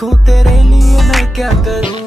देखूँ तेरे लिए मैं क्या करूँ?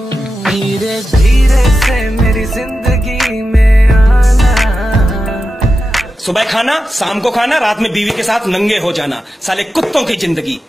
धीरे धीरे से मेरी ज़िंदगी में आना। सुबह खाना शाम को खाना रात में बीवी के साथ नंगे हो जाना साले कुत्तों की ज़िंदगी।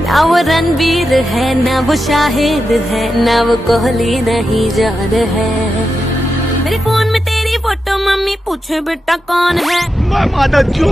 ना वो रणवीर है ना वो शाहिद है ना वो कोहली नहीं जान है। मेरे फ़ोन में तेरी फ़ोटो मम्मी पूछे बेटा कौन है? मैं माता क्यों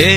ए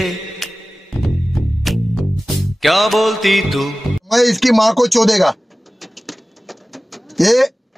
क्या बोलती तू? मैं इसकी माँ को चोदेगा ये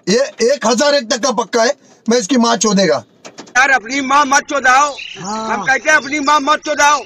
ये एक हज़ार एक तक का पक्का है मैं इसकी माँ चोदेगा यार अपनी माँ मत चोदाओ हम कहते हैं अपनी माँ मत चोदाओ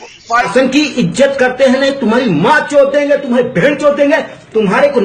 शासन की इज़्ज़त करते हैं नहीं तुम्हारी माँ चोद देंगे तुम्हारी बहन चोद देंगे तुम्हारे को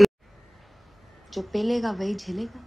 जो पेलेगा वही झेलेगा।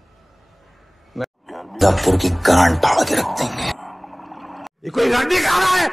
मिर्जापुर की गांड फाड़ के रख देंगे। ये कोई रंडी खा रहा है?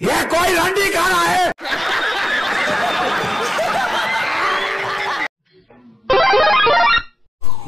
ये कोई रंडी खा रहा है।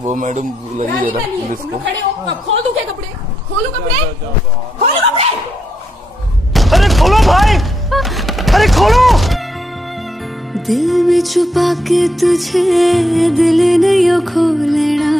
वो मैडम लगी जरा पुलिस को खड़े हो। खोल दूँ कपड़े? खोलू कपड़े? खोलू कपड़े? अरे खोलो भाई। अरे खोलो। दिल में छुपा के तुझे दिल नहीं खोलना।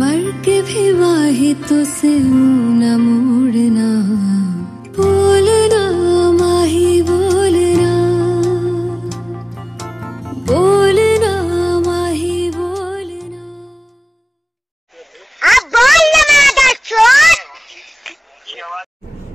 मर के भी वाही तो से मुँह।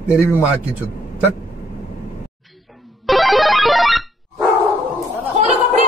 तेरी भी माँ की चुत चल कपड़े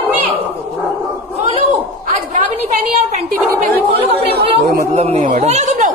आज ब्रा भी नहीं पहनी है और पैंटी भी नहीं पहनी। खोलो कपड़े खोलो। कोई मतलब नहीं है मैडम। खोलो तुम लोग।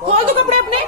खोल दो कपड़े अपने।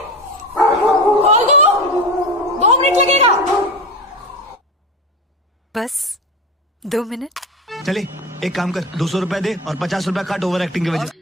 खोल दो। दो मिनट लगेगा। बस दो मिनट। चले एक काम कर दो सौ रुपए दे और पचास रुपए काट ओवर एक्टिंग की वजह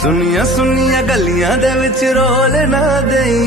सुनिया सुनिया गलिया दे रोल ना दई।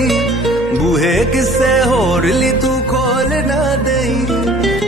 बूहे किसे होर ली तू खोल ना दई।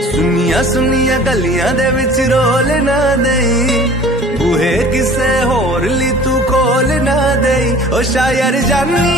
सुनिया सुनिया गलिया दे रोल ना दे बूहे किसे होर ली तू खोल ना दई। ओ शायर जानी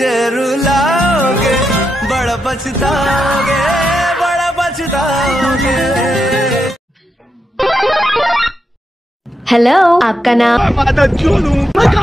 जरू लाओगे, बड़ा पछताओगे बड़ा पछताओगे। हेलो आपका नाम? माता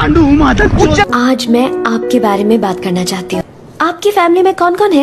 मैं माता अच्छा, आज मैं आपके बारे में बात करना चाहती हूँ। आपकी फैमिली में कौन कौन है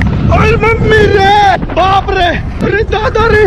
मम्मी रे बाप रे रे दादा रे।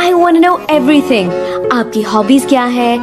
आई वॉन्ट नो एवरीथिंग आपकी हॉबीज क्या है?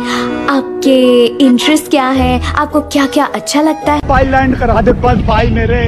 आपके इंटरेस्ट क्या है? आपको क्या क्या अच्छा लगता है? भाई लैंड करा दे बस भाई मेरे।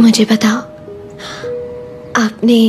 मुझे बताओ आपने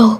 वो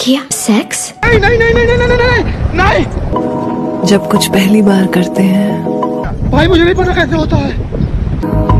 किया? सेक्स नहीं नहीं नहीं नहीं नहीं नहीं नहीं, नहीं, नहीं। जब कुछ पहली बार करते हैं। भाई मुझे नहीं पता कैसे होता है।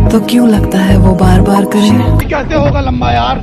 तो क्यों लगता है वो बार बार करें कैसे होगा लंबा यार?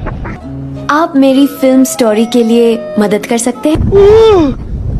आप मेरी फ़िल्म स्टोरी के लिए मदद कर सकते हैं?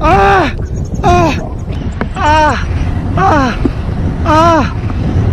आ, आ, आ, आ, आ,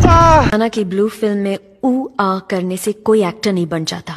आ। माना कि ब्लू फ़िल्म में ऊ आ करने से कोई एक्टर नहीं बन जाता।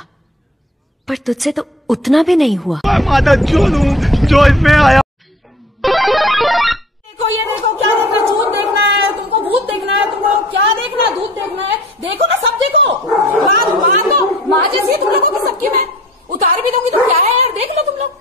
पर तुझसे तो उतना भी नहीं हुआ। मैं माता चोलू जो इसमें माँ जैसी तुम लोगों की सबकी मैं उतार भी दूँगी तो क्या है यार देख लो तुम लोग।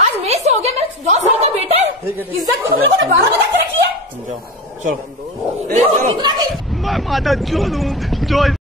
आज मेरे से हो गया मेरा नौ साल का बेटा है। इज़्ज़त तुम लोगों ने बारह बजे के रखी है। चलो। माता जो मैं माता जो